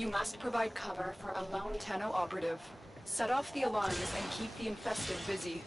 You must provide cover for a lone Tenno operative. Set off the alarms and keep the infested busy.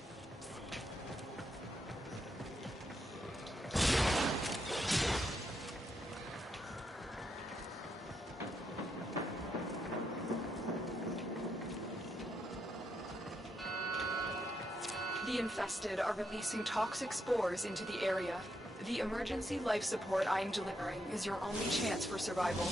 The infested are releasing toxic spores into the area. The emergency life support I am delivering is your only chance for survival.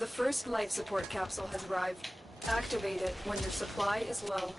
The first life support capsule has arrived. Activate it when your supply is low.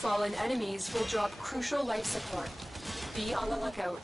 Fallen enemies will drop crucial life support. Be on the lookout.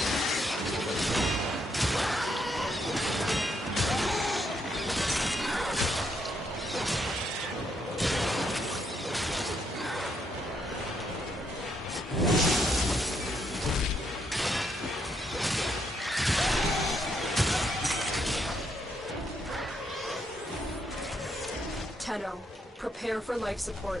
Prepare for life support.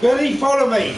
Billy, follow me.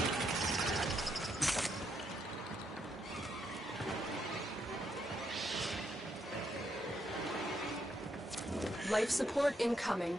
Life support incoming.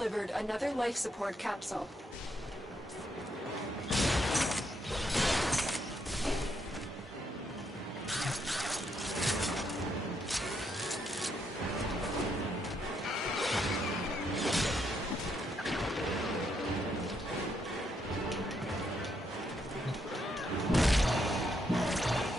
Delivered another life support capsule.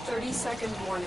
Thirty second warning.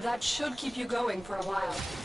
That should keep you going for a while.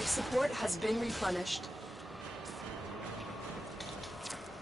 Life support has been replenished.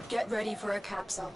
Get ready for a capsule.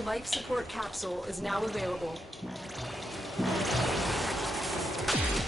Life support capsule is now available.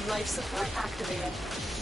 Life support activated.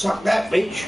Suck that, bitch.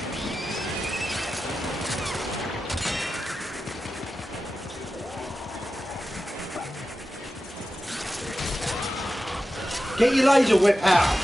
Get your laser whip out.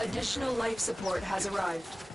Additional life support has arrived.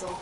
Capsule.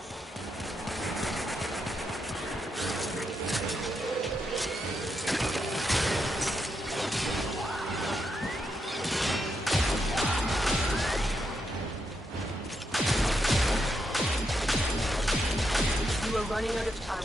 You are running out of time.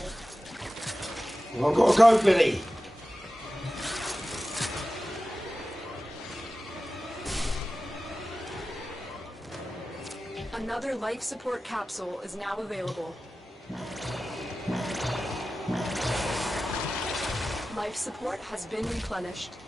I've got to go, Billy. Another life support capsule is now available. Life support has been replenished.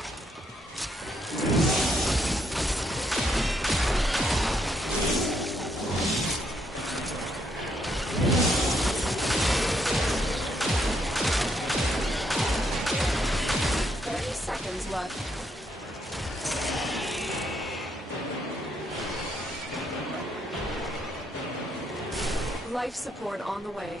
Life support on the way.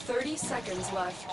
Thirty seconds left.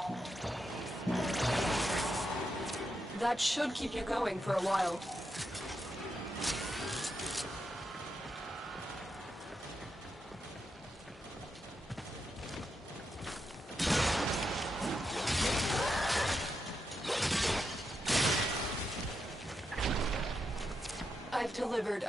That should keep you going for a while.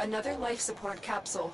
another life support capsule.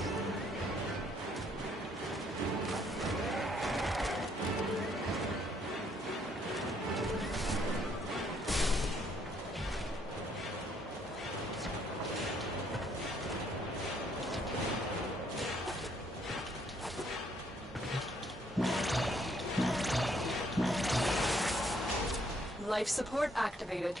Life support activated.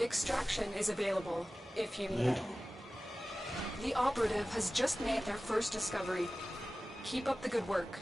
Extraction is available, if you need it. The operative has just made their first discovery. Keep up the good work.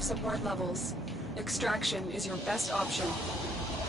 Life support levels. Extraction is your best option.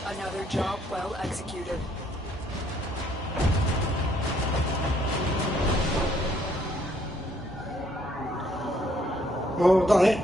Another job well executed. Well, done it.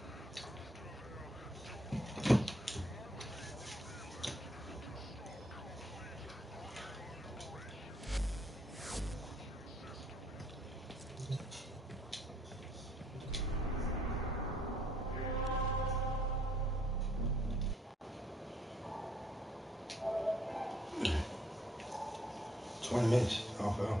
Twenty minutes, half hour.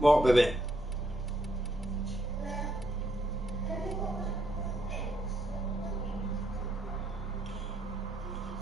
What, baby?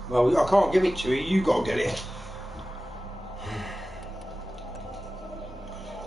Well, I can't give it to you. You got to get it.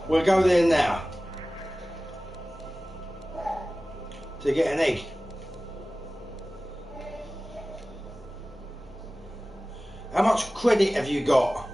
We'll go there now to get an egg. How much credit have you got?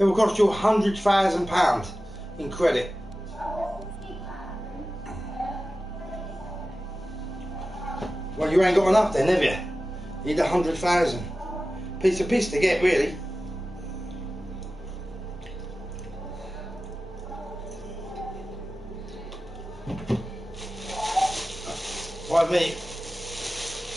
It will cost you a hundred thousand pounds in credit. Well, you ain't got enough then, have you? Need a hundred thousand. Piece of piss to get, really. Five minutes.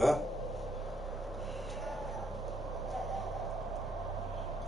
Huh?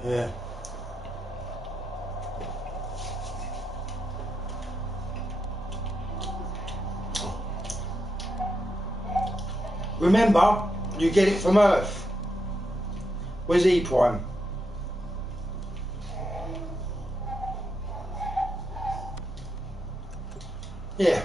Yeah. Remember, you get it from Earth. Where's E prime? Yeah.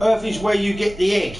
Earth is where you get the egg.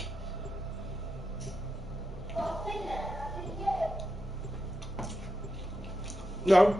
No.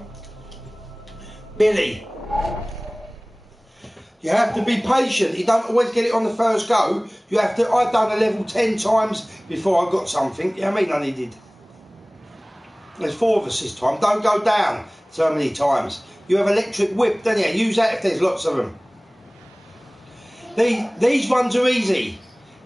Billy. You have to be patient. You don't always get it on the first go. You have to. I've done a level ten times before I got something. You know what I mean? I needed. There's four of us this time. Don't go down so many times. You have electric whip, don't you? Use that if there's lots of them. These, these ones are easy.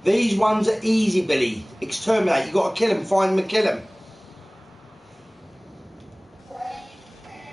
These ones are easy, Billy. Exterminate. You've got to kill them, find them and kill them.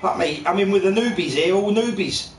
Like me, I mean with the newbies here, all newbies.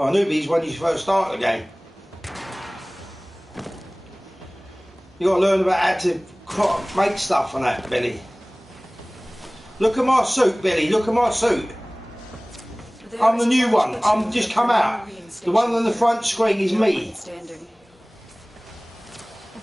Well, newbies when you first start the game. You got to learn about how to cro- make stuff and that, Billy. Look at my suit, Billy. Look at my suit. There I'm the new one. I'm just come out. The one on the front screen is me. If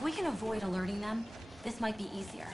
we can avoid alerting them, this might be easier.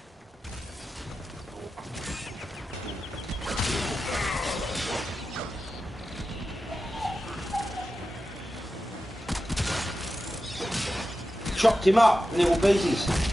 Chopped him up in little pieces.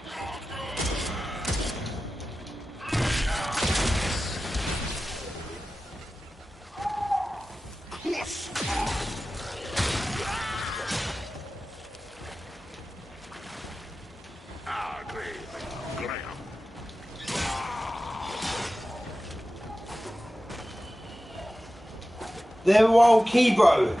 They're wild Kebro.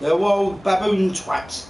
They're wild baboon twat.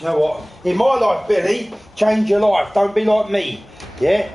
You know what? In my life, Billy, change your life. Don't be like me. Yeah?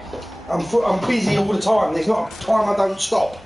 I'm, I'm busy all the time. There's not a time I don't stop.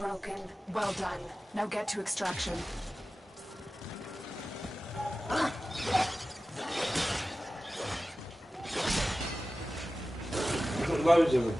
Broken. Well done. Now get to extraction. Got loads of them.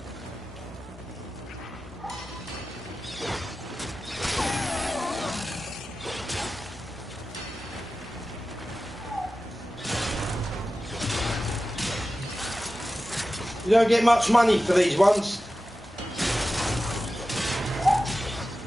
You don't get much money for these ones.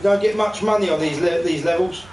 Don't get much money on these le these levels.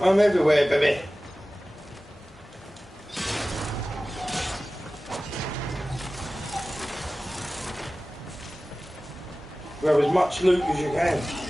I'm everywhere, baby. Grab as much loot as you can.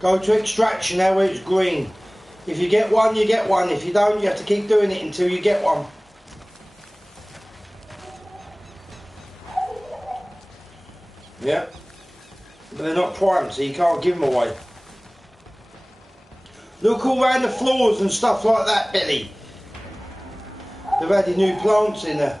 Go to extraction now where it's green. If you get one, you get one. If you don't, you have to keep doing it until you get one. Yeah. But they're not primed, so you can't give them away. Look all around the floors and stuff like that, Billy. They've added new plants in there.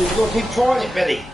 Got to keep trying it, Betty.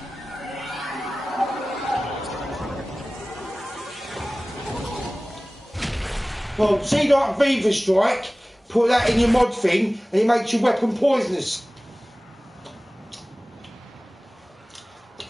Well, see like Fever Strike, put that in your mod thing and it makes your weapon poisonous.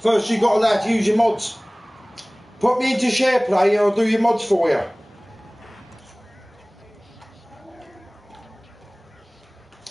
First you've got to learn to use your mods. Put me into share play and I'll do your mods for you.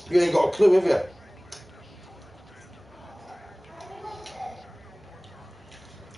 You ain't got a clue, have you?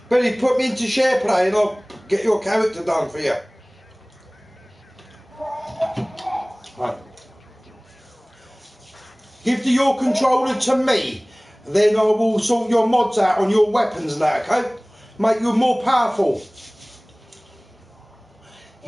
Billy, put me into share play and I'll get your character done for you. Give the your controller to me, then I will sort your mods out on your weapons and that, okay? Make you more powerful.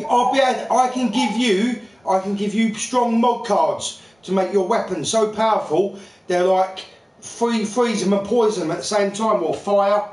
I'll be able, I can give you I can give you strong mod cards to make your weapons so powerful they're like free freeze them and poison them at the same time or fire.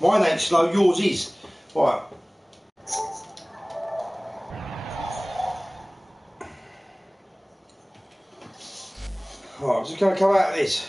Mine ain't slow, yours is. Right. Right, I'm just going to come out of this.